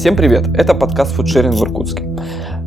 Всем привет! Это подкаст «Фудшеринг в Иркутске».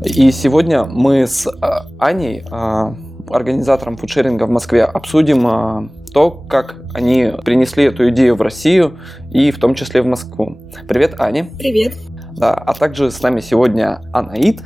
И сегодня мы с а, Аней, а, организатором фудшеринга в Москве, обсудим а, то, как они принесли эту идею в Россию и в том числе в Москву. Привет, Аня. Привет. Да, а также с нами сегодня Анаид.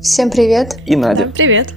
Всем привет. И Надя. Да, привет.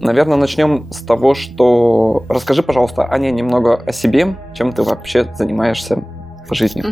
Наверное, начнем с того, что расскажи, пожалуйста, Аня, немного о себе, чем ты вообще занимаешься по жизни.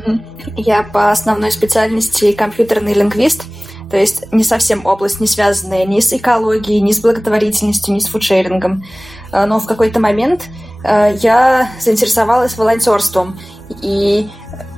Я по основной специальности компьютерный лингвист, то есть не совсем область, не связанная ни с экологией, ни с благотворительностью, ни с фудшерингом. А, но в какой-то момент а, я заинтересовалась волонтерством и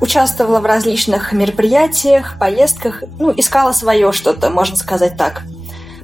участвовала в различных мероприятиях, поездках, ну, искала свое что-то, можно сказать так.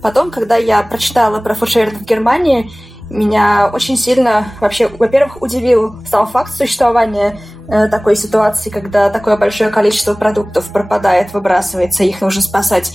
Потом, когда я прочитала про фудшеринг в Германии, меня очень сильно вообще, во-первых, удивил сам факт существования э, такой ситуации, когда такое большое количество продуктов пропадает, выбрасывается, их нужно спасать.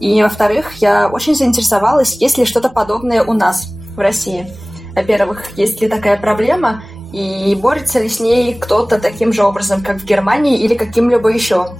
И, во-вторых, я очень заинтересовалась, есть ли что-то подобное у нас в России. Во-первых, есть ли такая проблема, и борется ли с ней кто-то таким же образом, как в Германии или каким-либо еще.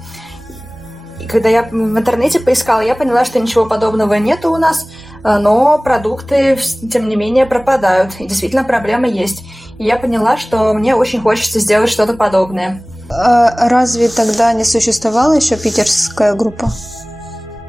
И когда я в интернете поискала, я поняла, что ничего подобного нету у нас, но продукты, тем не менее, пропадают. И действительно проблема есть. И я поняла, что мне очень хочется сделать что-то подобное. А разве тогда не существовала еще питерская группа?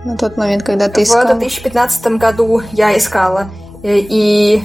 На тот момент, когда ты искала? В 2015 году я искала. Э, и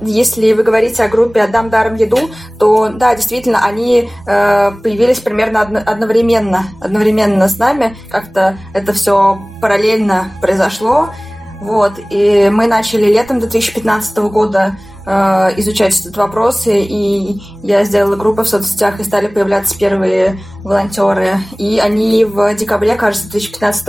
если вы говорите о группе «Отдам даром еду», то да, действительно, они э, появились примерно одновременно, одновременно с нами. Как-то это все параллельно произошло. Вот, и мы начали летом 2015 года э, изучать этот вопрос, и я сделала группу в соцсетях, и стали появляться первые волонтеры. И они в декабре, кажется, 2015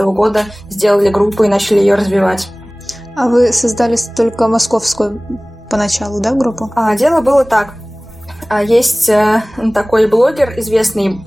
года сделали группу и начали ее развивать. А вы создали только московскую поначалу, да, группу? А, дело было так. А, есть э, такой блогер, известный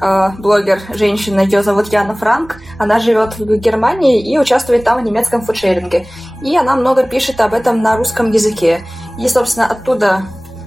э, блогер, женщина, ее зовут Яна Франк. Она живет в Германии и участвует там в немецком фудшеринге. И она много пишет об этом на русском языке. И, собственно, оттуда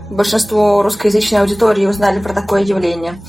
большинство русскоязычной аудитории узнали про такое явление.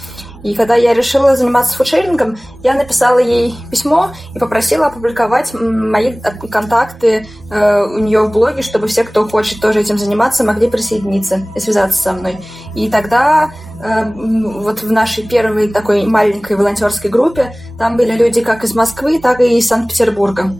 И когда я решила заниматься фудшерингом, я написала ей письмо и попросила опубликовать мои контакты э, у нее в блоге, чтобы все, кто хочет тоже этим заниматься, могли присоединиться и связаться со мной. И тогда э, вот в нашей первой такой маленькой волонтерской группе там были люди как из Москвы, так и из Санкт-Петербурга.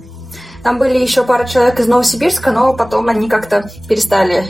Там были еще пара человек из Новосибирска, но потом они как-то перестали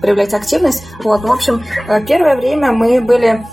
проявлять активность. Вот, ну, в общем, э, первое время мы были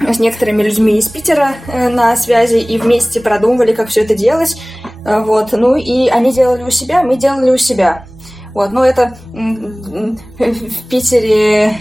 с некоторыми людьми из Питера э, на связи и вместе продумывали, как все это делать. Э, вот. Ну и они делали у себя, мы делали у себя. Вот. Но это в Питере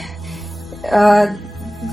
э,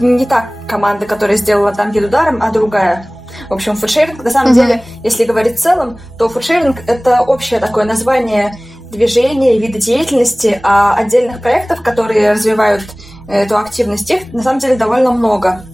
не та команда, которая сделала там еду даром, а другая. В общем, фудшеринг, на самом mm-hmm. деле, если говорить в целом, то фудшеринг — это общее такое название движения, вида деятельности, а отдельных проектов, которые развивают эту активность, их на самом деле довольно много.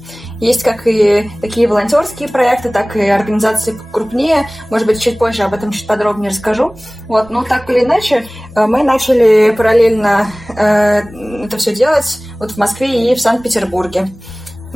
Есть как и такие волонтерские проекты, так и организации крупнее. Может быть, чуть позже об этом чуть подробнее расскажу. Вот, но так или иначе, э, мы начали параллельно э, это все делать вот в Москве и в Санкт-Петербурге.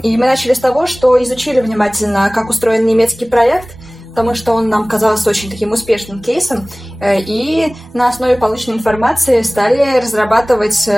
И мы начали с того, что изучили внимательно, как устроен немецкий проект, потому что он нам казался очень таким успешным кейсом, э, и на основе полученной информации стали разрабатывать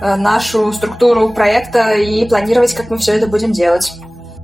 Э, нашу структуру проекта и планировать, как мы все это будем делать.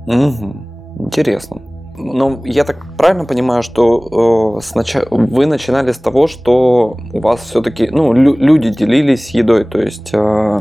Угу. Интересно. Но я так правильно понимаю, что э, сначала вы начинали с того, что у вас все-таки, ну, лю- люди делились едой, то есть э,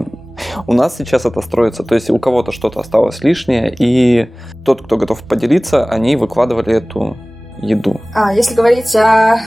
у нас сейчас это строится, то есть у кого-то что-то осталось лишнее, и тот, кто готов поделиться, они выкладывали эту еду? А, если говорить о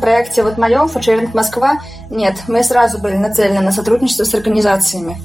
проекте вот моем, Фудшеринг Москва, нет, мы сразу были нацелены на сотрудничество с организациями.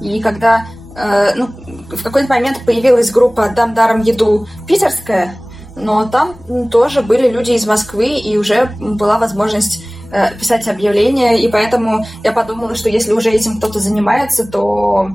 И когда э, ну, в какой-то момент появилась группа «Дам даром еду» питерская, но там тоже были люди из Москвы, и уже была возможность э, писать объявления, и поэтому я подумала, что если уже этим кто-то занимается, то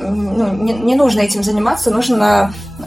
ну, не, не нужно этим заниматься, нужно э,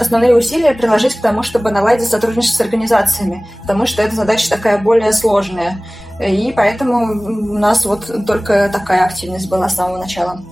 основные усилия приложить к тому, чтобы наладить сотрудничество с организациями, потому что эта задача такая более сложная. И поэтому у нас вот только такая активность была с самого начала.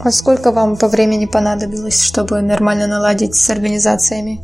А сколько вам по времени понадобилось, чтобы нормально наладить с организациями?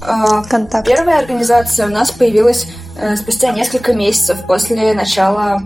А, Контакт. Первая организация у нас появилась э, спустя несколько месяцев после начала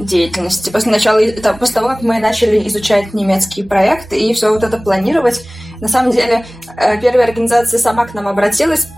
деятельности, после начала, это, после того, как мы начали изучать немецкие проекты и все вот это планировать. На самом деле, э, первая организация сама к нам обратилась.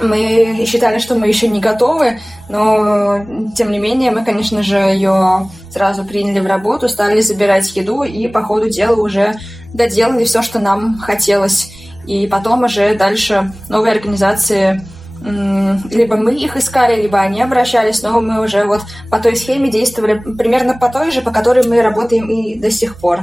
Мы считали, что мы еще не готовы, но тем не менее мы, конечно же, ее сразу приняли в работу, стали забирать еду и по ходу дела уже доделали все, что нам хотелось. И потом уже дальше новые организации либо мы их искали, либо они обращались, но мы уже вот по той схеме действовали примерно по той же, по которой мы работаем и до сих пор.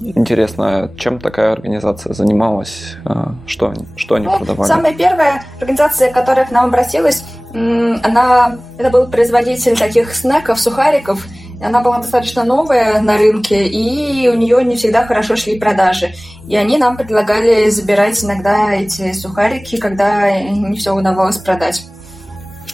Интересно, чем такая организация занималась? А, что что они ну, продавали? Самая первая организация, которая к нам обратилась, она, это был производитель таких снеков, сухариков, она была достаточно новая на рынке, и у нее не всегда хорошо шли продажи. И они нам предлагали забирать иногда эти сухарики, когда не все удавалось продать.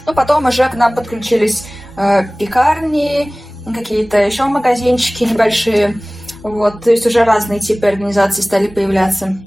Ну, потом уже к нам подключились э, пекарни, какие-то еще магазинчики небольшие. Вот, то есть уже разные типы организаций стали появляться.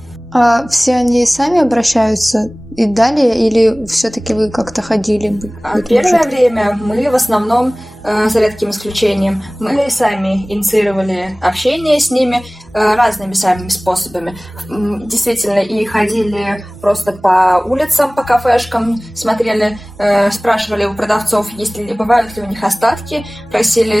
А все они сами обращаются и далее, или все-таки вы как-то ходили? А первое время мы в основном Э, за редким исключением. Мы сами инициировали общение с ними э, разными самими способами. Действительно, и ходили просто по улицам, по кафешкам, смотрели, э, спрашивали у продавцов, есть ли, бывают ли у них остатки, просили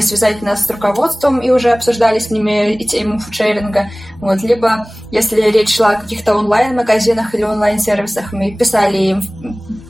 связать нас с руководством и уже обсуждали с ними тему фудшеринга. Вот. Либо, если речь шла о каких-то онлайн-магазинах или онлайн-сервисах, мы писали им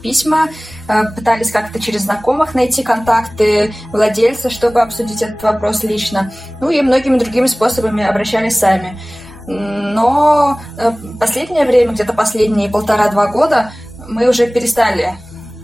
письма, Э, пытались как-то через знакомых найти контакты владельца, чтобы обсудить этот вопрос лично. Ну и многими другими способами обращались сами. Но э, последнее время, где-то последние полтора-два года, мы уже перестали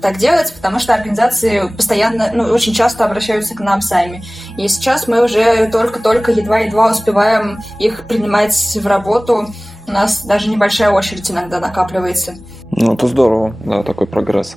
так делать, потому что организации постоянно, ну, очень часто обращаются к нам сами. И сейчас мы уже только-только едва-едва успеваем их принимать в работу. У нас даже небольшая очередь иногда накапливается. Ну, это здорово, да, такой прогресс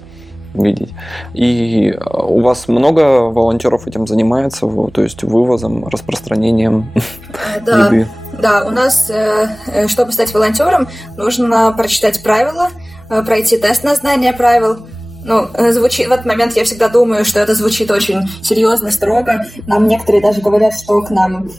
видеть. И э, у вас много волонтеров этим занимается, то есть вывозом, распространением э, да, еды? Да, у нас, э, чтобы стать волонтером, нужно прочитать правила, пройти тест на знание правил, ну, звучит, в этот момент я всегда думаю, что это звучит очень серьезно, строго. Нам некоторые даже говорят, что к нам,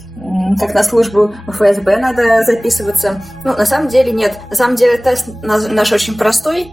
как на службу ФСБ надо записываться. Ну, на самом деле нет. На самом деле тест наш очень простой.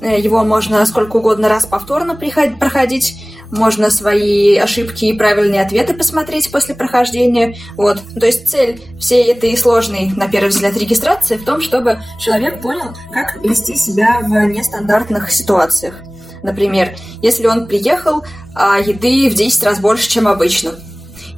Э, его можно сколько угодно раз повторно проходить. Можно свои ошибки и правильные ответы посмотреть после прохождения. Вот. То есть цель всей этой сложной, на первый взгляд, регистрации в том, чтобы человек понял, как вести себя в нестандартных ситуациях. Например, если он приехал, а еды в 10 раз больше, чем обычно –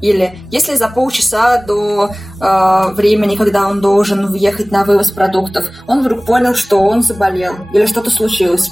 или если за полчаса до э, времени, когда он должен въехать на вывоз продуктов, он вдруг понял, что он заболел или что-то случилось.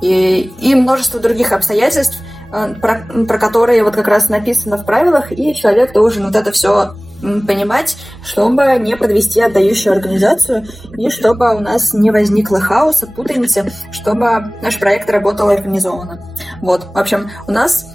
И, и множество других обстоятельств, э, про, про которые вот как раз написано в правилах, и человек должен вот это все понимать, чтобы не подвести отдающую организацию и чтобы у нас не возникло хаоса, путаницы, чтобы наш проект работал организованно. Вот, в общем, у нас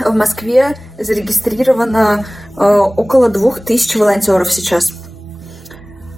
в Москве зарегистрировано э, около двух тысяч волонтеров сейчас.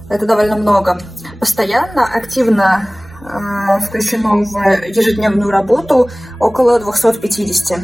Это довольно много. Постоянно, активно э, включено в ежедневную работу около 250.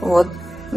Вот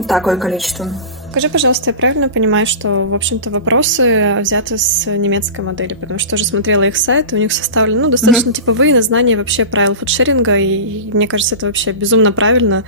такое количество. Скажи, пожалуйста, я правильно понимаю, что, в общем-то, вопросы взяты с немецкой модели, потому что уже смотрела их сайт, и у них составлен, ну, достаточно mm-hmm. типовые на знания вообще правил фудшеринга, и мне кажется, это вообще безумно правильно,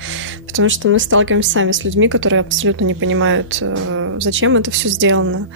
потому что мы сталкиваемся сами с людьми, которые абсолютно не понимают, э, зачем это все сделано,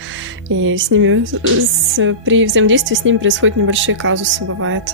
и с ними, с, при взаимодействии с ними происходят небольшие казусы, бывает.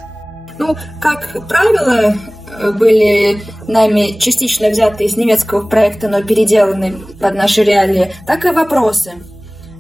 Ну, как правило, были нами частично взяты из немецкого проекта, но переделаны под наши реалии, так и вопросы.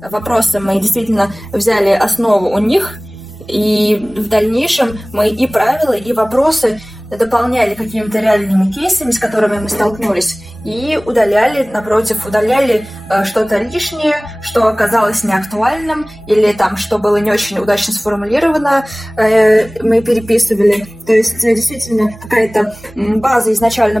Вопросы мы действительно взяли основу у них, и в дальнейшем мы и правила, и вопросы дополняли какими-то реальными кейсами, с которыми мы столкнулись, и удаляли, напротив, удаляли э, что-то лишнее, что оказалось неактуальным, или там, что было не очень удачно сформулировано, э, мы переписывали. То есть, э, действительно, какая-то база изначально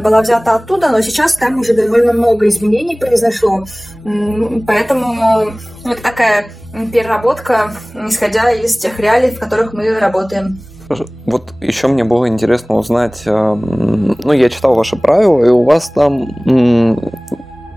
была взята оттуда, но сейчас там уже довольно много изменений произошло. Поэтому вот такая переработка, исходя из тех реалий, в которых мы работаем. Вот еще мне было интересно узнать, ну, я читал ваши правила, и у вас там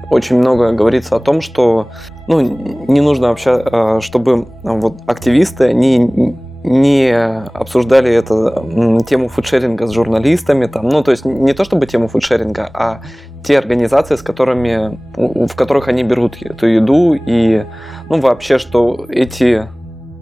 очень много говорится о том, что ну, не нужно вообще, чтобы вот активисты, они не обсуждали эту тему фудшеринга с журналистами, там, ну, то есть не то чтобы тему фудшеринга, а те организации, с которыми, в которых они берут эту еду, и, ну, вообще, что эти,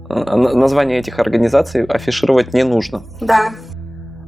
названия этих организаций афишировать не нужно. Да.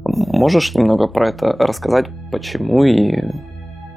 Можешь немного про это рассказать, почему и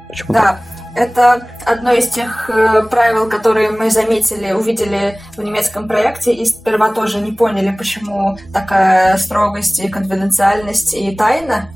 почему да. так? Это одно из тех э, правил, которые мы заметили, увидели в немецком проекте и сперва тоже не поняли, почему такая строгость и конфиденциальность и тайна.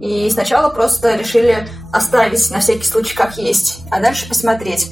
И сначала просто решили оставить на всякий случай как есть, а дальше посмотреть.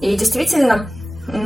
И действительно,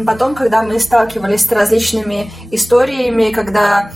потом, когда мы сталкивались с различными историями, когда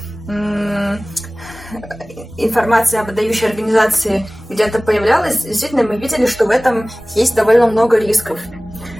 информация об отдающей организации где-то появлялась, действительно мы видели, что в этом есть довольно много рисков.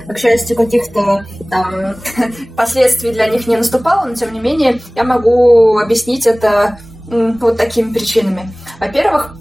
К счастью, каких-то там последствий для них не наступало, но тем не менее я могу объяснить это вот такими причинами. Во-первых,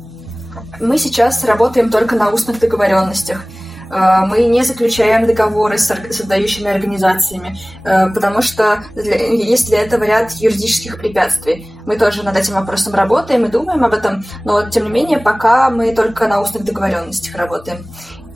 мы сейчас работаем только на устных договоренностях. Э, мы не заключаем договоры с, с отдающими организациями, э, потому что для, есть для этого ряд юридических препятствий. Мы тоже над этим вопросом работаем и думаем об этом, но тем не менее пока мы только на устных договоренностях работаем.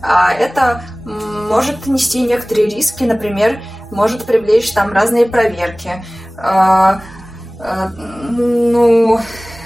А это может нести некоторые риски, например, может привлечь там разные проверки. Э, ну,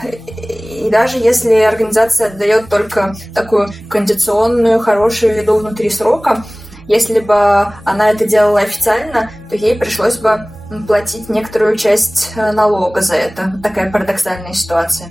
и даже если организация дает только такую кондиционную, хорошую еду внутри срока, если бы она это делала официально, то ей пришлось бы платить некоторую часть э, налога за это. Такая парадоксальная ситуация.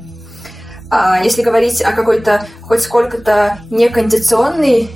А если говорить о какой-то хоть сколько-то некондиционной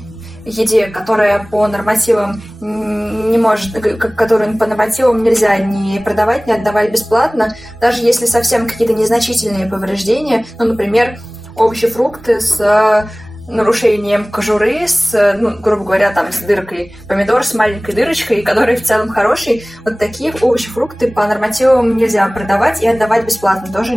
еде, которая по нормативам не может, которую по нормативам нельзя ни продавать, ни отдавать бесплатно, даже если совсем какие-то незначительные повреждения, ну, например, овощи, фрукты с э, нарушением кожуры, с, ну, грубо говоря, там, с дыркой, помидор с маленькой дырочкой, который в целом хороший, вот такие овощи, фрукты по нормативам нельзя продавать и отдавать бесплатно тоже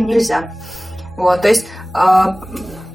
нельзя. Вот, то есть э,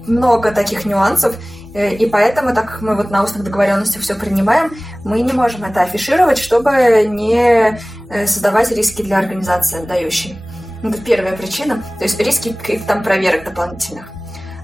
много таких нюансов, и поэтому, так как мы вот на устных договоренностях все принимаем, мы не можем это афишировать, чтобы не э, создавать риски для организации отдающей. Это первая причина, то есть риски там проверок дополнительных.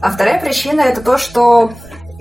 А вторая причина это то, что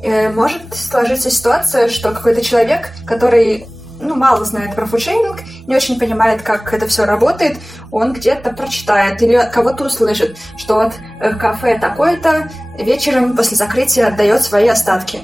э, может сложиться ситуация, что какой-то человек, который ну, мало знает про фудшейминг, не очень понимает, как это все работает, он где-то прочитает или кого-то услышит, что вот э, кафе такое-то вечером после закрытия отдает свои остатки.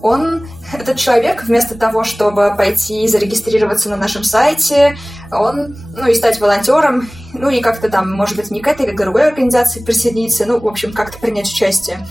Он, этот человек, вместо того, чтобы пойти зарегистрироваться на нашем сайте, он, ну, и стать волонтером, ну, и как-то там, может быть, не к этой, а к другой организации присоединиться, ну, в общем, как-то принять участие,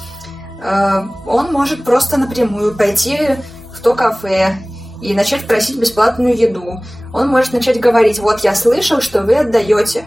э, он может просто напрямую пойти в то кафе и начать просить бесплатную еду. Он может начать говорить, вот я слышал, что вы отдаете,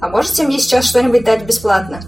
а можете мне сейчас что-нибудь дать бесплатно?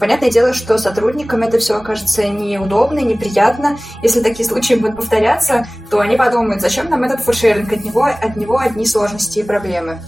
Понятное дело, что сотрудникам это все окажется неудобно, неприятно. Если такие случаи будут повторяться, то они подумают, зачем нам этот фудшеринг, от него, от него одни сложности и проблемы.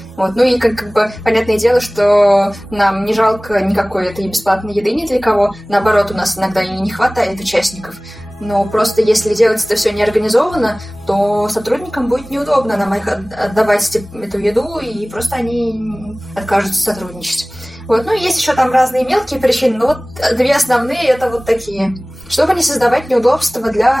Вот. Ну и как, как бы понятное дело, что нам не жалко никакой этой бесплатной еды ни для кого. Наоборот, у нас иногда и не хватает участников. Но просто если делать это все неорганизованно, то сотрудникам будет неудобно нам их отдавать эту еду, и просто они откажутся сотрудничать. Вот. Ну, есть еще там разные мелкие причины, но вот две основные это вот такие. Чтобы не создавать неудобства для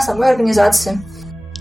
самой организации.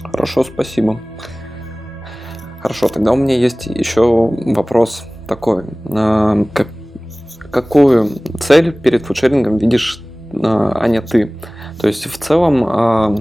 Хорошо, спасибо. Хорошо, тогда у меня есть еще вопрос такой. А, как, какую цель перед фудшерингом видишь, а, Аня, ты? То есть в целом, а,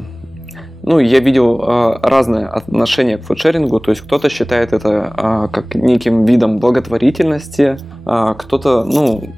ну, я видел разные отношения к фудшерингу, то есть кто-то считает это как неким видом благотворительности, кто-то, ну,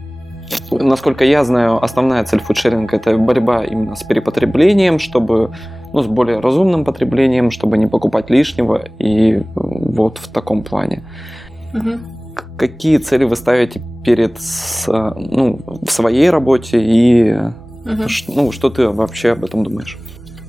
насколько я знаю, основная цель фудшеринга это борьба именно с перепотреблением, чтобы ну, с более разумным потреблением, чтобы не покупать лишнего, и вот в таком плане. Угу. Какие цели вы ставите перед, ну, в своей работе и угу. ну, что ты вообще об этом думаешь?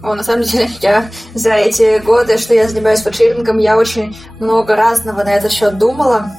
О, на самом деле, я за эти годы, что я занимаюсь фудшерингом, я очень много разного на этот счет думала.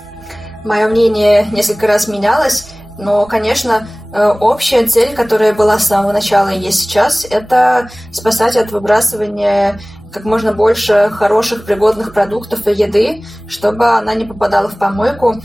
Мое мнение несколько раз менялось. Но, конечно, э, общая цель, которая была с самого начала и есть сейчас, это спасать от выбрасывания как можно больше хороших пригодных продуктов и еды, чтобы она не попадала в помойку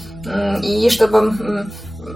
и чтобы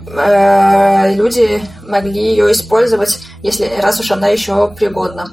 э, люди могли ее использовать, если раз уж она еще пригодна.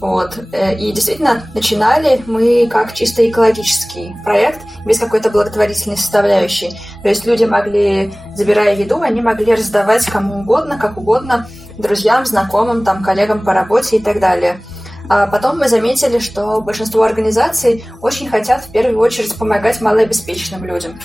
Вот. Э, и действительно, начинали мы как чисто экологический проект, без какой-то благотворительной составляющей. То есть люди могли, забирая еду, они могли раздавать кому угодно, как угодно, друзьям, знакомым, там, коллегам по работе и так далее. А потом мы заметили, что большинство организаций очень хотят в первую очередь помогать малообеспеченным людям.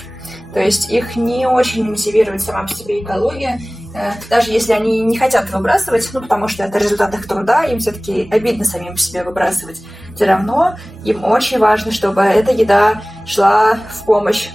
То есть их не очень мотивирует сама по себе экология, э, даже если они не хотят выбрасывать, ну, потому что это результат их труда, им все-таки обидно самим по себе выбрасывать. Все равно им очень важно, чтобы эта еда шла в помощь.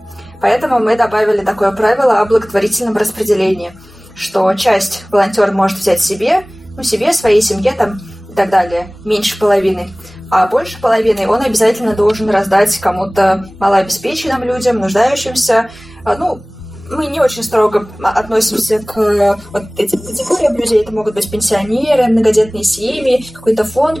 Поэтому мы добавили такое правило о благотворительном распределении, что часть волонтер может взять себе, ну, себе, своей семье там и так далее, меньше половины а больше половины он обязательно должен раздать кому-то малообеспеченным людям, нуждающимся. А, ну, мы не очень строго относимся к вот этим категориям людей. Это могут быть пенсионеры, многодетные семьи, какой-то фонд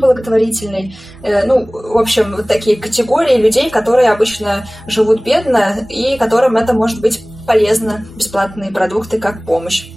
благотворительный. Э, ну, в общем, вот такие категории людей, которые обычно живут бедно и которым это может быть полезно, бесплатные продукты как помощь.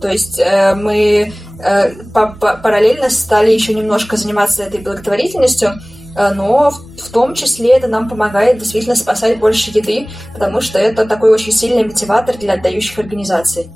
То есть э, мы э, параллельно стали еще немножко заниматься этой благотворительностью, э, но в том числе это нам помогает действительно спасать больше еды, потому что это такой очень сильный мотиватор для отдающих организаций.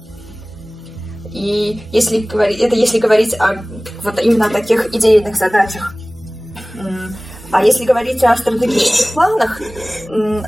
И если говорить, это если говорить о вот именно о таких идейных задачах. А если говорить о стратегических планах,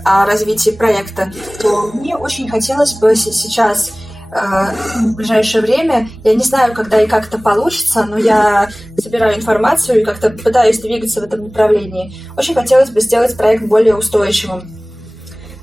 о развитии проекта, то мне очень хотелось бы сейчас в ближайшее время. Я не знаю, когда и как это получится, но я собираю информацию и как-то пытаюсь двигаться в этом направлении. Очень хотелось бы сделать проект более устойчивым.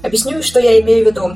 Объясню, что я имею в виду.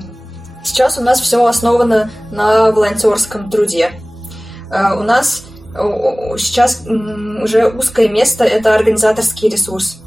Сейчас у нас все основано на волонтерском труде. Э, у нас сейчас уже узкое место – это организаторский ресурс.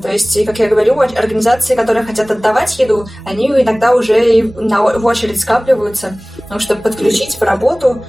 То есть, как я говорю, организации, которые хотят отдавать еду, они иногда уже и на, в очередь скапливаются, потому что подключить в работу,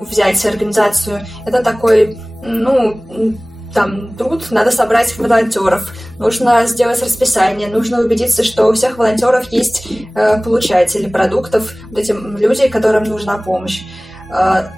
взять организацию, это такой, ну, там труд, надо собрать волонтеров, нужно сделать расписание, нужно убедиться, что у всех волонтеров есть э, получатели продуктов, вот эти люди, которым нужна помощь. Э,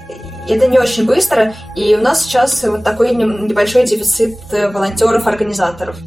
это не очень быстро, и у нас сейчас вот такой небольшой дефицит э, волонтеров-организаторов.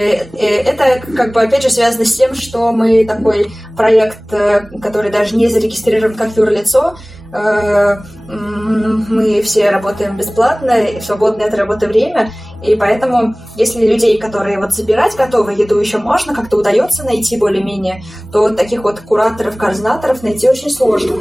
Э, э, это, как бы, опять же, связано с тем, что мы такой проект, э, который даже не зарегистрирован как юрлицо, мы все работаем бесплатно, в свободное от работы время, и поэтому, если людей, которые вот забирать готовы еду еще можно, как-то удается найти более-менее, то вот таких вот кураторов, координаторов найти очень сложно.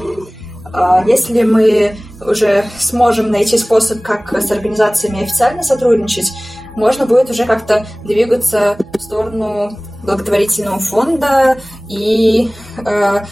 А если мы уже сможем найти способ, как с организациями официально сотрудничать, можно будет уже как-то двигаться в сторону благотворительного фонда и э,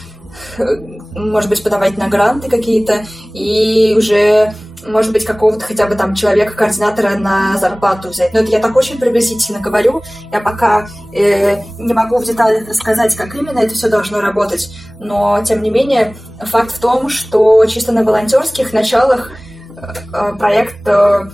может быть, подавать на гранты какие-то, и уже, может быть, какого-то хотя бы там человека-координатора на зарплату взять. Но это я так очень приблизительно говорю. Я пока э, не могу в деталях рассказать, как именно это все должно работать. Но, тем не менее, факт в том, что чисто на волонтерских началах э, проект э,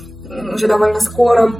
уже довольно скоро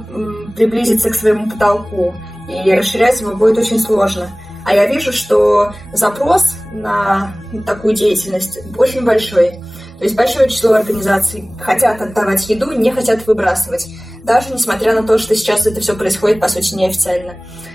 приблизиться к своему потолку, и расширять его будет очень сложно. А я вижу, что запрос на такую деятельность очень большой. То есть большое число организаций хотят отдавать еду, не хотят выбрасывать. Даже несмотря на то, что сейчас это все происходит, по сути, неофициально.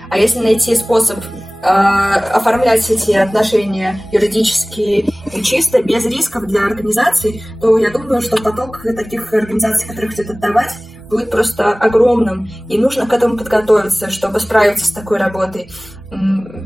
А если найти способ э, оформлять эти отношения юридически и чисто, без рисков для организаций, то я думаю, что поток таких организаций, которые хотят отдавать, будет просто огромным. И нужно к этому подготовиться, чтобы справиться с такой работой.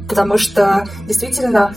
Потому что действительно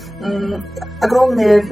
огромное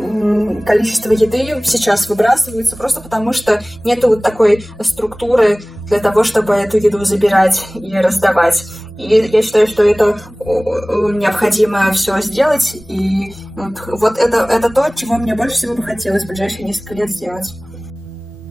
количество еды сейчас выбрасывается просто потому, что нет вот такой структуры для того, чтобы эту еду забирать и раздавать. И я считаю, что это необходимо все сделать. И вот, вот это, это то, чего мне больше всего бы хотелось в ближайшие несколько лет сделать.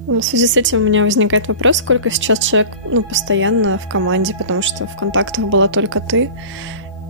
В связи с этим у меня возникает вопрос, сколько сейчас человек ну, постоянно в команде, потому что в контактах была только ты.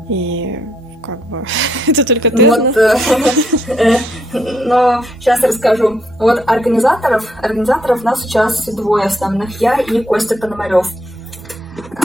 И как бы это только ты. Вот, э, но сейчас расскажу. Вот организаторов, организаторов нас сейчас двое основных, я и Костя Пономарев.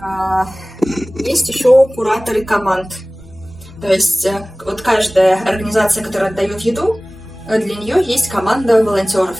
А, есть еще кураторы команд. То есть э, вот каждая организация, которая отдает еду, для нее есть команда волонтеров.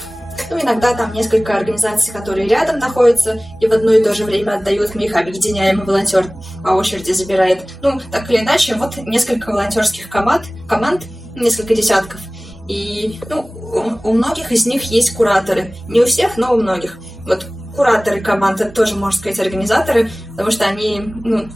Ну, иногда там несколько организаций, которые рядом находятся и в одно и то же время отдают, мы их объединяем, и волонтер по очереди забирает. Ну, так или иначе, вот несколько волонтерских команд, команд, несколько десятков. И ну, у, многих из них есть кураторы. Не у всех, но у многих. Вот кураторы команд, это тоже, можно сказать, организаторы, потому что они ну,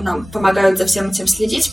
нам помогают за всем этим следить.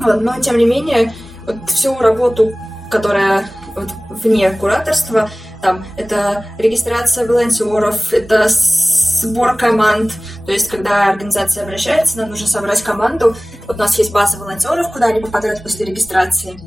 Вот, но, тем не менее, вот всю работу, которая вот, вне кураторства, там, это регистрация волонтеров, это сбор команд. То есть, когда организация обращается, нам нужно собрать команду. Вот у нас есть база волонтеров, куда они попадают после регистрации.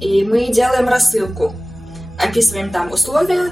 И мы делаем рассылку. Описываем там условия,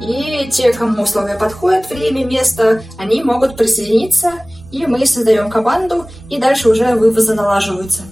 и те, кому условия подходят, время, место, они могут присоединиться, и мы создаем команду, и дальше уже вывозы налаживаются.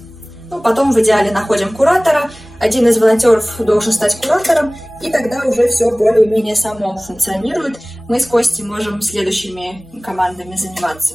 Ну, потом в идеале находим куратора, один из волонтеров должен стать куратором, и тогда уже все более-менее само функционирует. Мы с Костей можем следующими командами заниматься.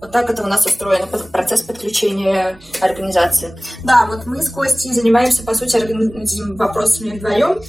Вот так это у нас устроено, процесс подключения организации. Да, вот мы с Костей занимаемся, по сути, этими вопросами вдвоем.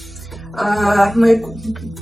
А, мы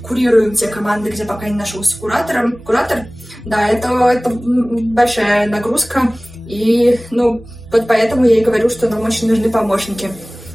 курируем те команды, где пока не нашелся куратором. Куратор, да, это, это большая нагрузка. И, ну, вот поэтому я и говорю, что нам очень нужны помощники.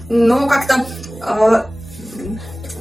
Но как-то э,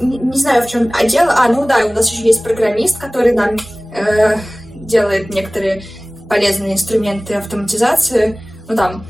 не, не знаю, в чем а дело. А, ну да, у нас еще есть программист, который нам э, делает некоторые полезные инструменты автоматизации. Ну там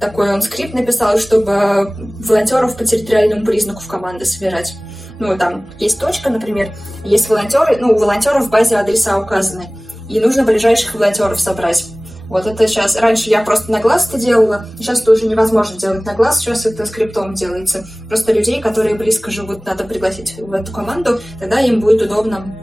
такой он скрипт написал, чтобы волонтеров по территориальному признаку в команды собирать. Ну, там есть точка, например, есть волонтеры, ну, у волонтеров в базе адреса указаны, и нужно ближайших волонтеров собрать. Вот это сейчас... Раньше я просто на глаз это делала, сейчас это уже невозможно делать на глаз, сейчас это скриптом делается. Просто людей, которые близко живут, надо пригласить в эту команду, тогда им будет удобно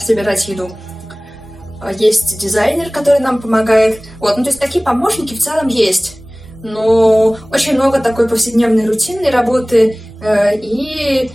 собирать еду. А есть дизайнер, который нам помогает. Вот, ну то есть такие помощники в целом есть. Но очень много такой повседневной рутинной работы, э, и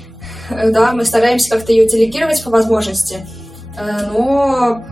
э, да, мы стараемся как-то ее делегировать по возможности. Э, но,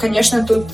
конечно, тут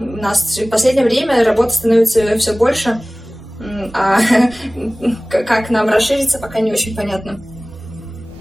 у нас в последнее время работы становится все больше, а как нам расшириться, пока не очень понятно.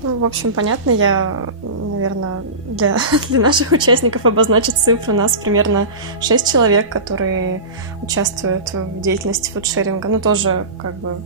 Ну, в общем, понятно. Я, наверное, для, для наших участников обозначить цифру. У нас примерно 6 человек, которые участвуют в деятельности фудшеринга. Ну, тоже как бы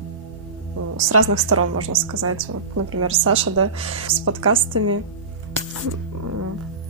с разных сторон, можно сказать. Вот, например, Саша, да, с подкастами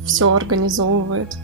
все организовывает.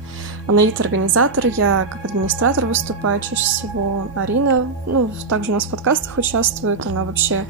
Анаит организатор, я как администратор выступаю чаще всего. Арина, ну, также у нас в подкастах участвует. Она вообще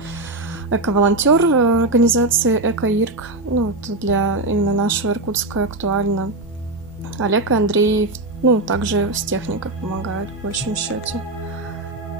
эко-волонтер организации Эко-Ирк. Ну, это для именно нашего Иркутска актуально. Олег и Андрей, ну, также с техникой помогают в большем счете.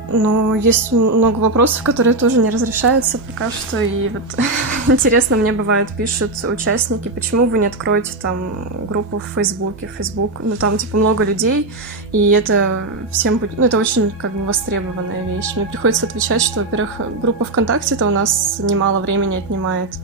Но есть много вопросов, которые тоже не разрешаются пока что. И вот интересно, мне бывает, пишут участники, почему вы не откроете там группу в Фейсбуке, Фейсбук, ну там типа много людей, и это всем будет, ну это очень как бы востребованная вещь. Мне приходится отвечать, что, во-первых, группа ВКонтакте-то у нас немало времени отнимает,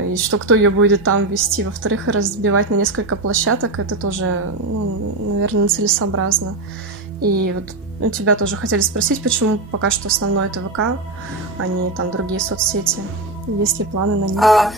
и что кто ее будет там вести. Во-вторых, разбивать на несколько площадок, это тоже, ну, наверное, нецелесообразно. И вот у тебя тоже хотели спросить, почему пока что основной это ВК, а не там другие соцсети. Есть ли планы на них? А,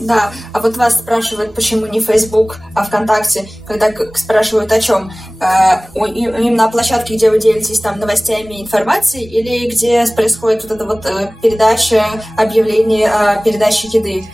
да, а вот вас спрашивают, почему не Facebook, а ВКонтакте, когда спрашивают о чем? А, именно о площадке, где вы делитесь там новостями, информацией, или где происходит вот эта вот э, передача объявлений о передаче еды?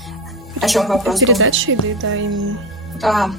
О чем вопрос? Передача еды, да, именно. А,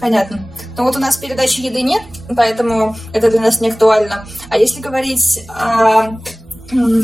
Понятно. Но вот у нас передачи еды нет, поэтому это для нас не актуально. А если говорить о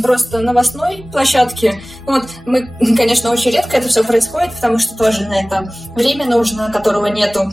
просто новостной площадке. Ну вот мы, конечно, очень редко это все происходит, потому что тоже на это время нужно, которого нету.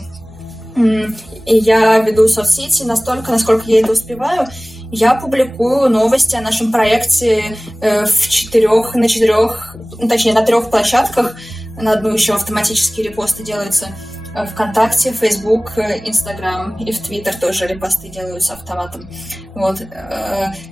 И я веду соцсети настолько, насколько я это успеваю. Я публикую новости о нашем проекте э, в четырех, на четырех, точнее, на трех площадках. На одну еще автоматические репосты делаются. Э, ВКонтакте, Facebook, Instagram и в Twitter тоже репосты делаются автоматом. Вот.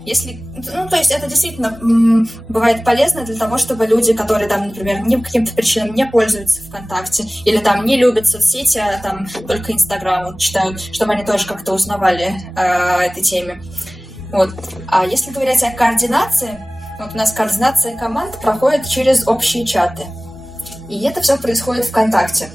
Если, ну, то есть это действительно бывает полезно для того, чтобы люди, которые там, например, не, по каким-то причинам не пользуются ВКонтакте или там не любят соцсети, а там только Инстаграм вот, читают, чтобы они тоже как-то узнавали о этой теме. Вот. А если говорить о координации, вот у нас координация команд проходит через общие чаты. И это все происходит ВКонтакте.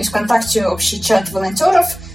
Есть ВКонтакте общий чат волонтеров –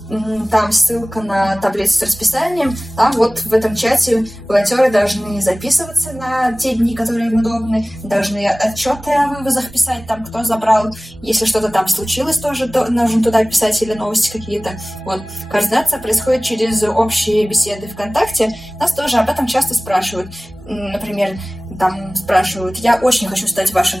там ссылка на таблицу с расписанием. Там вот в этом чате волонтеры должны записываться на те дни, которые им удобны, должны отчеты о вывозах писать, там кто забрал, если что-то там случилось, тоже то, нужно туда писать или новости какие-то. Вот. Координация происходит через общие беседы ВКонтакте. Нас тоже об этом часто спрашивают. Например, там спрашивают, я очень хочу стать вашим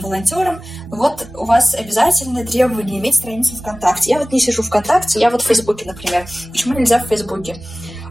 волонтером, вот у вас обязательное требование иметь страницу ВКонтакте. Я вот не сижу ВКонтакте, я вот в Фейсбуке, например. Почему нельзя в Фейсбуке?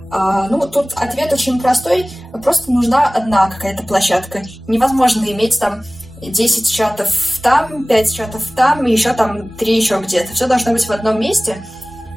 А, ну, тут ответ очень простой. Просто нужна одна какая-то площадка. Невозможно иметь там 10 чатов там, 5 чатов там, и еще там 3 еще где-то. Все должно быть в одном месте.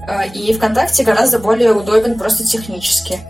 А, и ВКонтакте гораздо более удобен просто технически.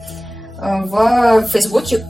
А, в Фейсбуке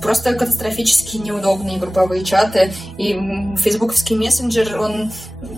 просто катастрофически неудобные групповые чаты. И фейсбуковский мессенджер, он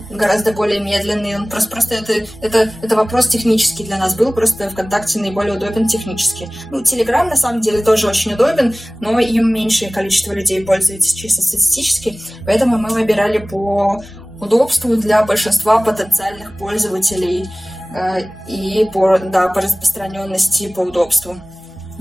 гораздо более медленный. Он просто, просто это, это, это вопрос технический для нас был. Просто ВКонтакте наиболее удобен технически. Ну, Телеграм, на самом деле, тоже очень удобен, но им меньшее количество людей пользуется чисто статистически. Поэтому мы выбирали по удобству для большинства потенциальных пользователей э, и по, да, по распространенности, по удобству.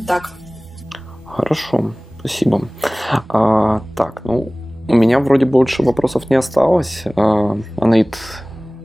Так. Хорошо. Спасибо. А, так, ну, у меня вроде больше вопросов не осталось. А, Анаит,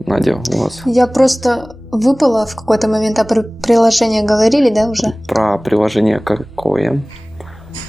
Надя, у вас? Я просто выпала в какой-то момент, а про приложение говорили, да, уже? Про приложение какое?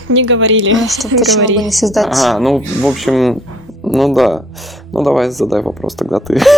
Не говорили. Ну, что, почему говорили. бы не создать? А, ну, в общем, ну да. Ну, давай задай вопрос тогда ты.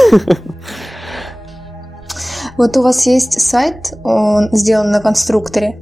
Вот у вас есть сайт, он сделан на конструкторе.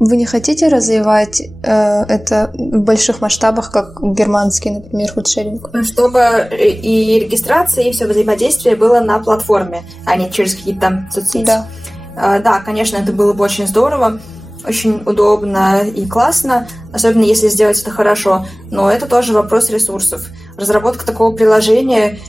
Вы не хотите развивать э, это в больших масштабах, как германский, например, фудшеринг? Чтобы и регистрация, и все взаимодействие было на платформе, а не через какие-то там соцсети. Да. Э, да, конечно, это было бы очень здорово, очень удобно и классно, особенно если сделать это хорошо. Но это тоже вопрос ресурсов. Разработка такого приложения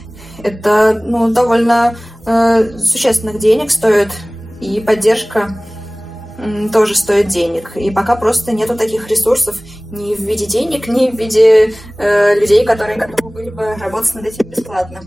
это ну, довольно э, существенных денег стоит, и поддержка тоже стоит денег. И пока просто нету таких ресурсов ни в виде денег, ни в виде э, людей, которые готовы были бы работать над этим бесплатно.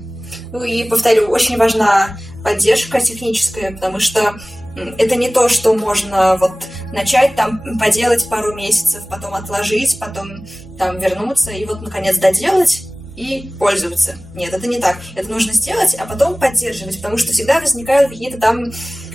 Ну и повторю, очень важна поддержка техническая, потому что это не то, что можно вот начать там поделать пару месяцев, потом отложить, потом там вернуться и вот наконец доделать и пользоваться. Нет, это не так. Это нужно сделать, а потом поддерживать, потому что всегда возникают какие-то там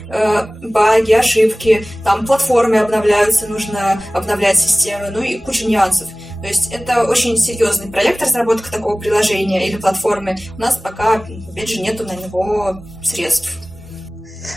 баги, ошибки, там платформы обновляются, нужно обновлять системы, ну и куча нюансов. То есть это очень серьезный проект разработка такого приложения или платформы. У нас пока, опять же, нету на него средств.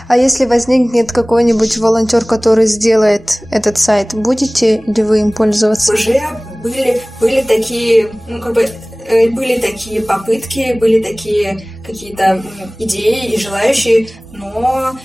А если возникнет какой-нибудь волонтер, который сделает этот сайт, будете ли вы им пользоваться? Уже были, были такие, ну, как бы, э, были такие попытки, были такие какие-то идеи и желающие, но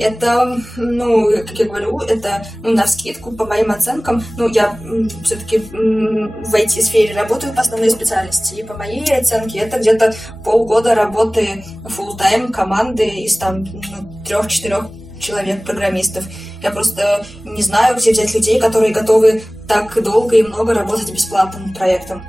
это, ну, как я говорю, это, ну, на скидку, по моим оценкам, ну, я все-таки в IT-сфере работаю по основной специальности, и по моей оценке это где-то полгода работы full time команды из там ну, трех-четырех человек, программистов. Я просто не знаю, где взять людей, которые готовы так долго и много работать бесплатно над проектом.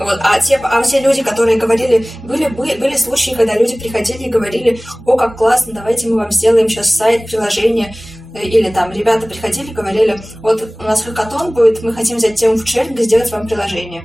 Вот. А, те, а все люди, которые говорили, были, были, были случаи, когда люди приходили и говорили, о, как классно, давайте мы вам сделаем сейчас сайт, приложение, или там ребята приходили говорили, вот у нас хакатон будет, мы хотим взять тему фудшеринга и сделать вам приложение.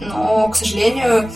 Но, к сожалению,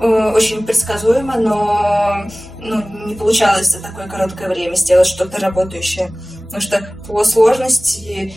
э, очень предсказуемо, но ну, не получалось за такое короткое время сделать что-то работающее. Потому что по сложности,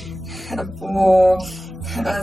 по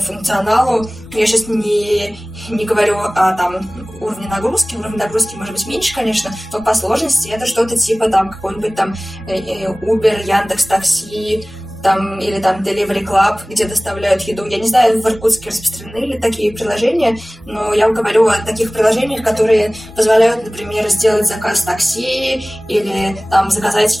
функционалу. Я сейчас не, не говорю о там, уровне нагрузки. Уровень нагрузки может быть меньше, конечно, но по сложности это что-то типа там какой-нибудь там э, э, Uber, Яндекс Такси, там, или там Delivery Club, где доставляют еду. Я не знаю, в Иркутске распространены ли такие приложения, но я говорю о таких приложениях, которые позволяют, например, сделать заказ такси или там заказать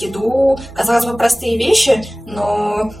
еду. Казалось бы, простые вещи, но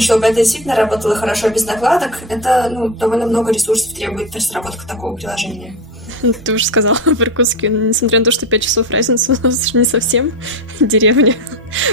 чтобы это действительно работало хорошо без накладок, это ну, довольно много ресурсов требует разработка такого приложения. Ты уже сказала, в Иркутске, несмотря на то, что 5 часов разница, у нас не совсем деревня.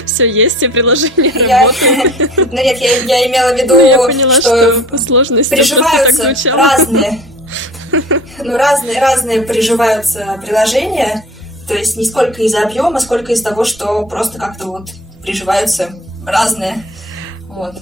Все есть, все приложения я... работают. Ну нет, я, я имела в виду, ну, я поняла, что, что сложности приживаются разные. Ну, разные, разные приживаются приложения. То есть не сколько из-за объема, сколько из того, что просто как-то вот приживаются разные. Вот.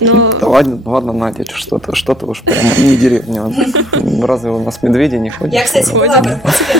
Но... Да ладно, ладно, Надя, что-то, что-то уж прямо не деревня. Разве у нас медведи не ходят? Я, кстати, была в Иркутске.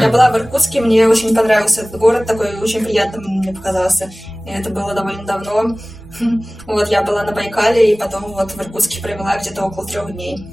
Я была в Иркутске, мне очень понравился этот город, такой очень приятным мне показался. И это было довольно давно. Вот, я была на Байкале, и потом вот в Иркутске провела где-то около трех дней.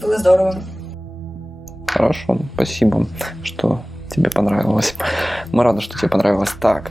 Было здорово. Хорошо, спасибо, что тебе понравилось. Мы рады, что тебе понравилось. Так,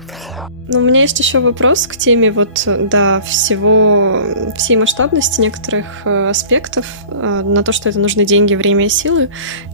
ну, у меня есть еще вопрос к теме вот, да, всего, всей масштабности некоторых э, аспектов, э, на то, что это нужны деньги, время и силы.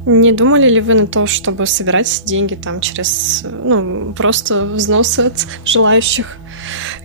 Не думали ли вы на то, чтобы собирать деньги там через, ну, просто взносы от желающих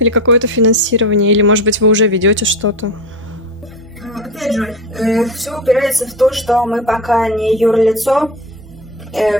или какое-то финансирование, или, может быть, вы уже ведете что-то? Опять же, э, все упирается в то, что мы пока не юрлицо,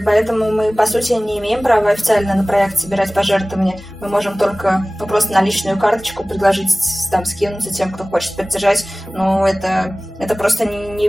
поэтому мы, по сути, не имеем права официально на проект собирать пожертвования. Мы можем только просто на личную карточку предложить там скинуться тем, кто хочет поддержать. Но это, это просто не, не,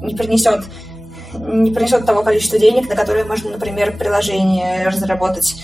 не принесет не принесет того количества денег, на которые можно, например, приложение разработать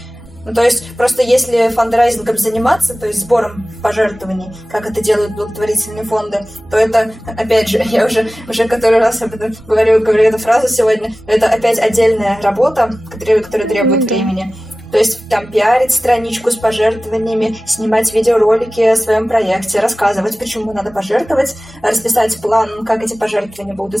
ну, то есть, просто если фандрайзингом заниматься, то есть сбором пожертвований, как это делают благотворительные фонды, то это, опять же, я уже, уже который раз об этом говорю, говорю эту фразу сегодня, это опять отдельная работа, которая, которая требует mm-hmm. времени. То есть там пиарить страничку с пожертвованиями, снимать видеоролики о своем проекте, рассказывать, почему надо пожертвовать, расписать план, как эти пожертвования будут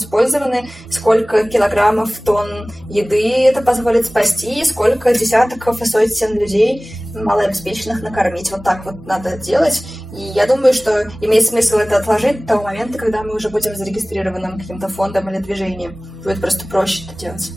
использованы, сколько килограммов, тонн еды это позволит спасти, сколько десятков и сотен людей малообеспеченных накормить. Вот так вот надо делать. И я думаю, что имеет смысл это отложить до того момента, когда мы уже будем зарегистрированным каким-то фондом или движением. Будет просто проще это делать.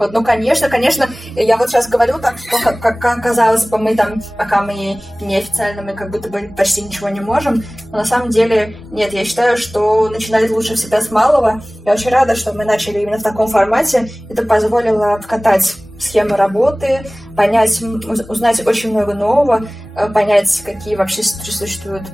Вот, ну, конечно, конечно, я вот сейчас говорю так, что, как, как казалось бы, мы там, пока мы неофициально, мы как будто бы почти ничего не можем, но на самом деле нет, я считаю, что начинать лучше всегда с малого. Я очень рада, что мы начали именно в таком формате. Это позволило обкатать схемы работы, понять, узнать очень много нового, э, понять, какие вообще существуют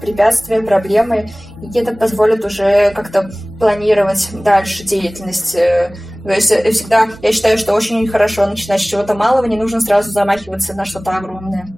препятствия, проблемы, и это позволит уже как-то планировать дальше деятельность э, то есть э, всегда я считаю, что очень хорошо начинать с чего-то малого, не нужно сразу замахиваться на что-то огромное.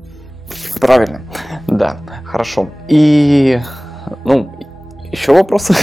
Правильно, да, хорошо. И, ну, еще вопросы?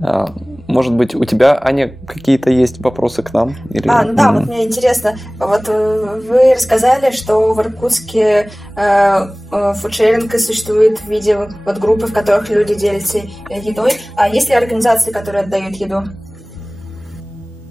Может быть, у тебя, Аня, какие-то есть вопросы к нам? Или... А, ну да, mm-hmm. вот мне интересно. Вот э, вы рассказали, что в Иркутске э, э, фудшеринг существует в виде вот группы, в которых люди делятся едой. А есть ли организации, которые отдают еду?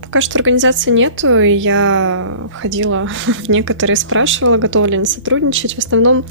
Пока что организации нету, и я ходила в некоторые, спрашивала, готовы ли они сотрудничать. В основном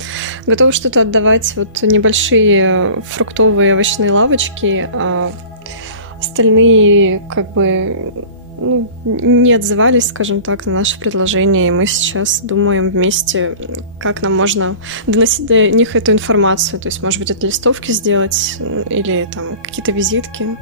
готовы что-то отдавать вот небольшие фруктовые овощные лавочки, а остальные как бы ну, не отзывались, скажем так, на наше предложение, и мы сейчас думаем вместе, как нам можно доносить до них эту информацию, то есть, может быть, это листовки сделать или там какие-то визитки.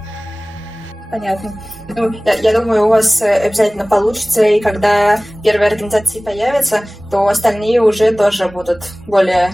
Понятно. Ну, я, я думаю, у вас э, обязательно получится, и когда первые организации появятся, то остальные уже тоже будут более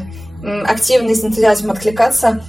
активно с энтузиазмом откликаться,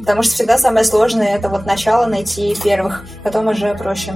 потому что всегда самое сложное это вот начало найти первых, потом уже проще.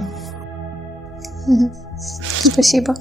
Спасибо.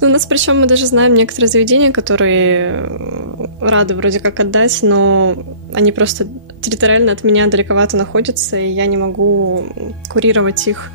Ну, у нас причем мы даже знаем некоторые заведения, которые э, рады вроде как отдать, но они просто территориально от меня далековато находятся, и я не могу курировать их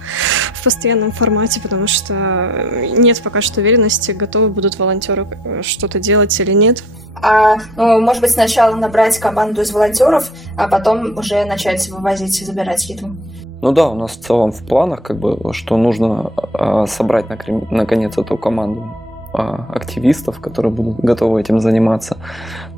в постоянном формате, потому что нет пока что уверенности, готовы будут волонтеры э, что-то делать или нет. А, ну, может быть, сначала набрать команду из волонтеров, а потом уже начать вывозить и забирать еду. Ну да, у нас в целом в планах, как бы, что нужно э, собрать наконец эту команду а, активистов, которые будут готовы этим заниматься.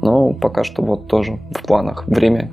Но пока что вот тоже в планах время.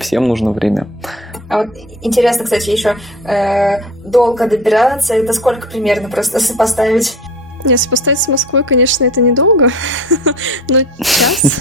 Всем нужно время. А вот интересно, кстати, еще э, долго добираться. Это сколько примерно просто сопоставить? Не, сопоставить с Москвой, конечно, это недолго, но час,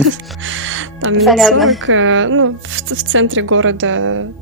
там минут 40, э, ну, в, в центре города,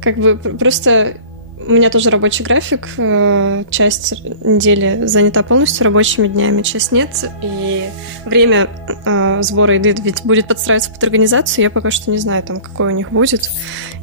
как бы просто у меня тоже рабочий график, э, часть недели занята полностью рабочими днями, часть нет, и время э, сбора еды ведь будет подстраиваться под организацию, я пока что не знаю, там, какой у них будет,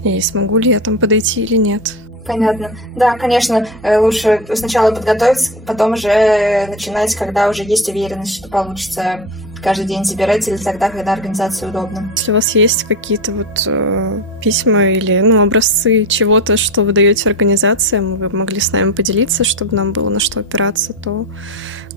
и смогу ли я там подойти или нет. Понятно. Да, конечно, э, лучше сначала подготовиться, потом уже начинать, когда уже есть уверенность, что получится каждый день забирать или тогда, когда организации удобно. Если у вас есть какие-то вот э, письма или ну, образцы чего-то, что вы даете организациям, вы могли с нами поделиться, чтобы нам было на что опираться, то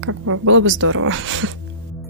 как бы было бы здорово.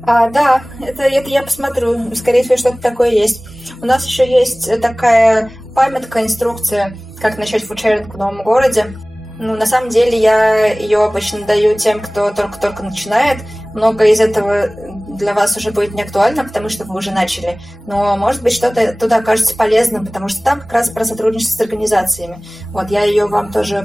А, да, это, это я посмотрю. Скорее всего, что-то такое есть. У нас еще есть такая памятка, инструкция, как начать фудшеринг в новом городе. Ну, на самом деле, я ее обычно даю тем, кто только-только начинает. Много из этого для вас уже будет не актуально, потому что вы уже начали. Но, может быть, что-то туда окажется полезным, потому что там как раз про сотрудничество с организациями. Вот, я ее вам тоже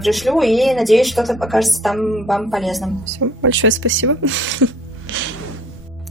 пришлю, и надеюсь, что-то покажется там вам полезным. Все, большое спасибо.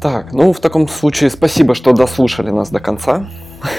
Так, ну, в таком случае спасибо, что дослушали нас до конца.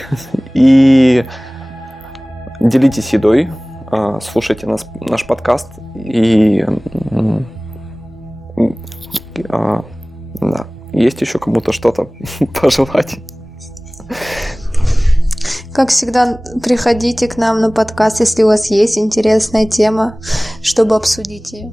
И делитесь едой, а, слушайте нас, наш подкаст и а, да, есть еще кому-то что-то пожелать. Как всегда, приходите к нам на подкаст, если у вас есть интересная тема, чтобы обсудить ее.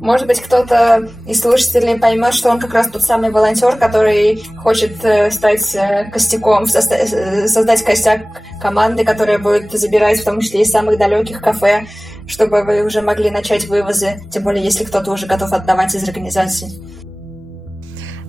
Может быть, кто-то из слушателей поймет, что он как раз тот самый волонтер, который хочет э, стать э, костяком, э, создать костяк команды, которая будет забирать в том числе из самых далеких кафе, чтобы вы уже могли начать вывозы, тем более если кто-то уже готов отдавать из организации.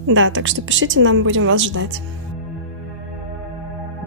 Да, так что пишите нам, будем вас ждать.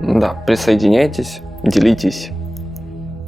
Да, присоединяйтесь, делитесь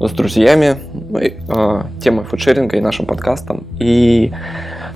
с друзьями э, темой фудшеринга и нашим подкастом. И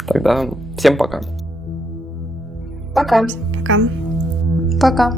тогда всем пока. Пока. Пока. Пока.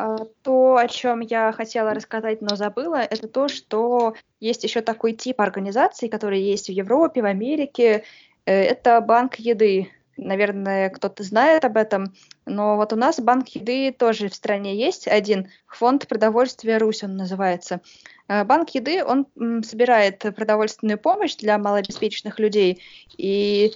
А, то, о чем я хотела рассказать, но забыла, это то, что есть еще такой тип организаций, которые есть в Европе, в Америке, это банк еды. Наверное, кто-то знает об этом, но вот у нас банк еды тоже в стране есть один, фонд продовольствия Русь он называется. Э, банк еды, он собирает продовольственную помощь для малообеспеченных людей и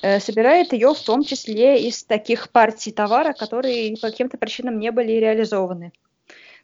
э, собирает ее в том числе из таких партий товара, которые по каким-то причинам не были реализованы.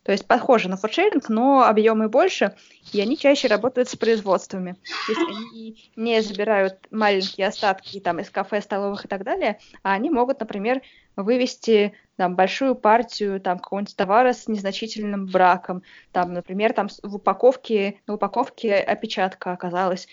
То есть похоже на фудшеринг, но объемы больше, и они чаще работают с производствами. То есть они не забирают маленькие остатки там, из кафе, столовых и так далее, а они могут, например, вывести там, большую партию там, какого-нибудь товара с незначительным браком. Там, например, там в упаковке, на упаковке опечатка оказалась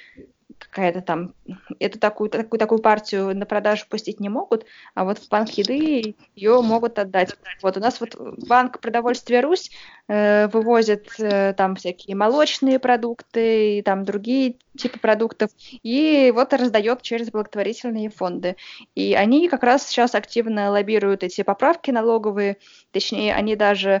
какая-то там, эту такую, такую, такую партию на продажу пустить не могут, а вот в банк еды ее могут отдать. Вот у нас вот банк продовольствия Русь э, вывозит э, там всякие молочные продукты и там другие типы продуктов, и вот раздает через благотворительные фонды. И они как раз сейчас активно лоббируют эти поправки налоговые, точнее, они даже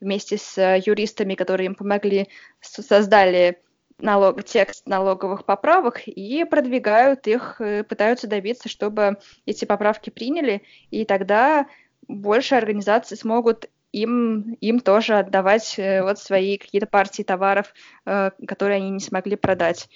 вместе с юристами, которые им помогли, создали налог, текст налоговых поправок и продвигают их, э, пытаются добиться, чтобы эти поправки приняли, и тогда больше организаций смогут им, им тоже отдавать э, вот свои какие-то партии товаров, э, которые они не смогли продать.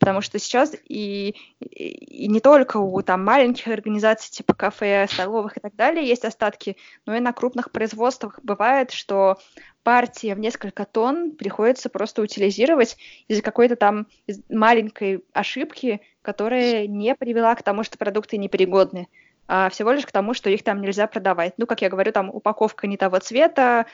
Потому что сейчас и, и не только у там, маленьких организаций типа кафе, столовых и так далее есть остатки, но и на крупных производствах бывает, что партии в несколько тонн приходится просто утилизировать из-за какой-то там маленькой ошибки, которая не привела к тому, что продукты непригодны а всего лишь к тому, что их там нельзя продавать. Ну, как я говорю, там упаковка не того цвета,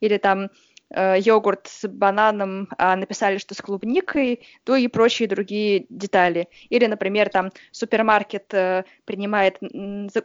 или там э, йогурт с бананом, а написали, что с клубникой, ну и прочие другие детали. Или, например, там супермаркет э, принимает,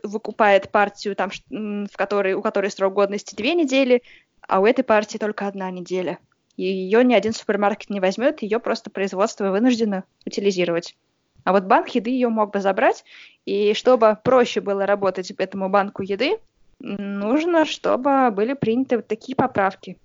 выкупает партию, там, в которой, у которой срок годности две недели, а у этой партии только одна неделя. И ее ни один супермаркет не возьмет, ее просто производство вынуждено утилизировать. А вот банк еды ее мог бы забрать, и чтобы проще было работать этому банку еды, нужно, чтобы были приняты вот такие поправки.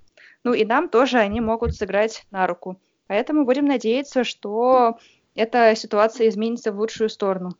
Ну и нам тоже они могут сыграть на руку. Поэтому будем надеяться, что эта ситуация изменится в лучшую сторону.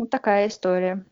Вот такая история.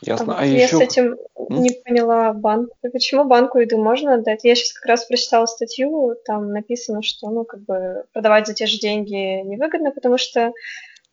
Ясно. А, а я еще... с этим не поняла банк. Почему банку еду можно отдать? Я сейчас как раз прочитала статью, там написано, что ну как бы продавать за те же деньги невыгодно, потому что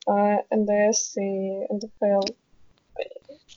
НДС и НДФЛ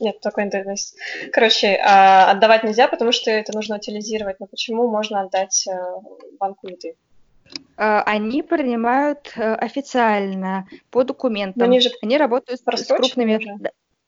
нет, только НДС. Короче, а, отдавать нельзя, потому что это нужно утилизировать. Но почему можно отдать э, банку еды? А, они принимают э, официально по документам. Но они же они работают с крупными. Уже.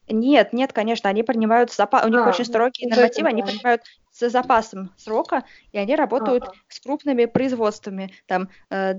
Нет, нет, конечно, они принимают запас. У них а, очень строгие нормативы, они принимают с запасом срока, и они работают ага. с крупными производствами, там э,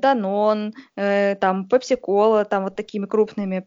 э, там Пепси Кола, там вот такими крупными.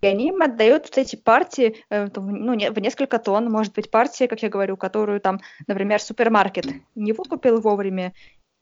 И они им отдают вот эти партии, э, ну, не, в несколько тонн, может быть, партия, как я говорю, которую там, например, супермаркет не выкупил вовремя,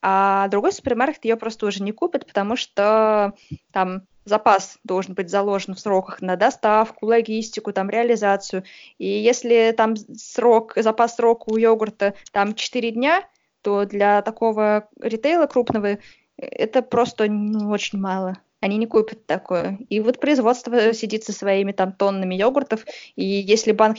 а другой супермаркет ее просто уже не купит, потому что там запас должен быть заложен в сроках на доставку, логистику, там, реализацию. И если там срок, запас срока у йогурта там 4 дня, то для такого ритейла крупного это просто ну, очень мало. Они не купят такое. И вот производство сидит со своими там тоннами йогуртов, и если банк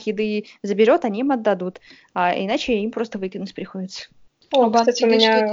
еды заберет, они им отдадут. А иначе им просто выкинуть приходится. О, а кстати, у меня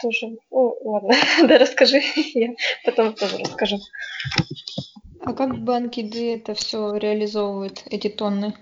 тоже. О, ладно, да расскажи, я потом тоже расскажу. А как банки еды это все реализовывают, эти тонны?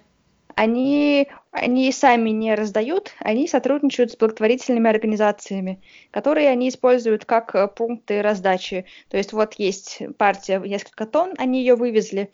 Они, они сами не раздают, они сотрудничают с благотворительными организациями, которые они используют как э, пункты раздачи. То есть вот есть партия несколько тонн, они ее вывезли,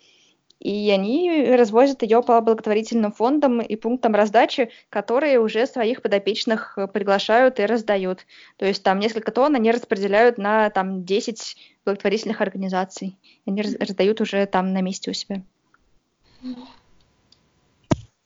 и они развозят ее по благотворительным фондам и пунктам раздачи, которые уже своих подопечных э, приглашают и раздают. То есть там несколько тонн они распределяют на там 10 благотворительных организаций. Они раздают уже там на месте у себя.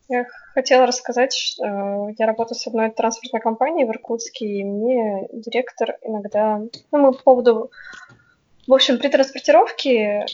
Я хотела рассказать, что э, я работаю с одной транспортной компанией в Иркутске, и мне директор иногда... Ну, мы по поводу в общем, при транспортировке э,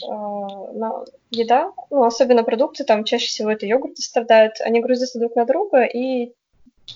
еда, ну, особенно продукты, там чаще всего это йогурты страдают, они грузятся друг на друга и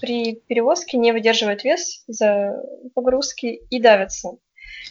при перевозке не выдерживают вес за погрузки и давятся.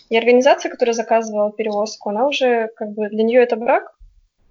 И организация, которая заказывала перевозку, она уже, как бы, для нее это брак,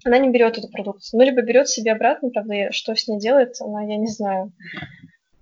она не берет эту продукцию. Ну, либо берет себе обратно, правда, что с ней делает, она, я не знаю.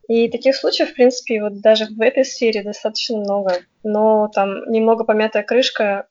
И таких случаев, в принципе, вот даже в этой сфере достаточно много. Но там немного помятая крышка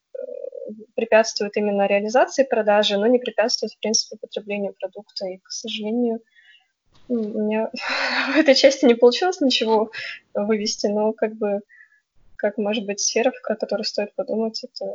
препятствует именно реализации продажи, но не препятствует, в принципе, потреблению продукта. И, к сожалению, у меня в этой части не получилось ничего вывести, но как бы как может быть сфера, в которой стоит подумать, это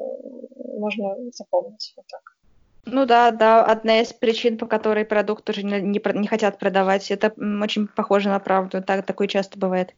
можно запомнить вот так. Ну да, да, одна из причин, по которой продукт уже не, не, не хотят продавать, это очень похоже на правду, так, такое часто бывает.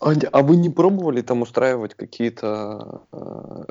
Аня, а вы не пробовали там устраивать какие-то э,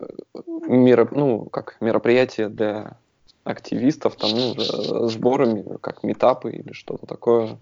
мероп... ну, как мероприятия для активистов, там, ну, сборами, как метапы или что-то такое,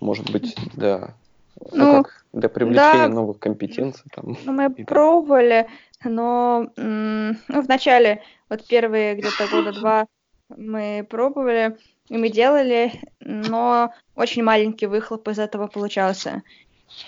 может быть, для, ну, ну как, для привлечения да, новых компетенций? Там, ну, мы пробовали, но ну, вначале, вот первые где-то года два мы пробовали, и мы делали, но очень маленький выхлоп из этого получался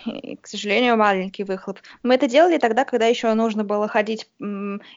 и, к сожалению, маленький выхлоп. Мы это делали тогда, когда еще нужно было ходить,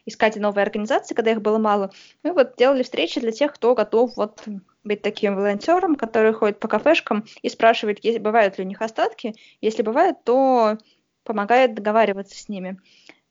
искать новые организации, когда их было мало. Мы вот делали встречи для тех, кто готов вот быть таким волонтером, который ходит по кафешкам и спрашивает, есть, бывают ли у них остатки. Если бывает, то помогает договариваться с ними.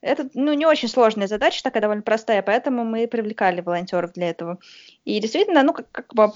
Это ну, не очень сложная задача, такая довольно простая, поэтому мы привлекали волонтеров для этого. И действительно, ну, как, как бы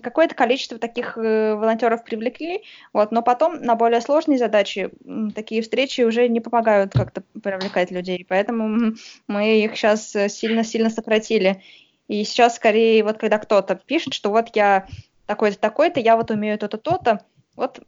какое-то количество таких э, волонтеров привлекли, вот, но потом на более сложные задачи такие встречи уже не помогают как-то привлекать людей, поэтому мы их сейчас сильно-сильно сократили. И сейчас скорее, вот когда кто-то пишет, что вот я такой-то, такой-то, я вот умею то-то, то-то, вот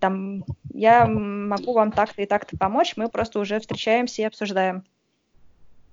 там я могу вам так-то и так-то помочь, мы просто уже встречаемся и обсуждаем.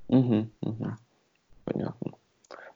Угу, угу. Понятно.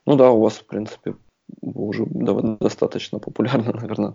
Ну да, у вас, в принципе, уже достаточно популярны, наверное,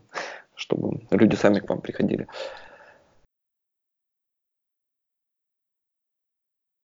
чтобы люди сами к вам приходили.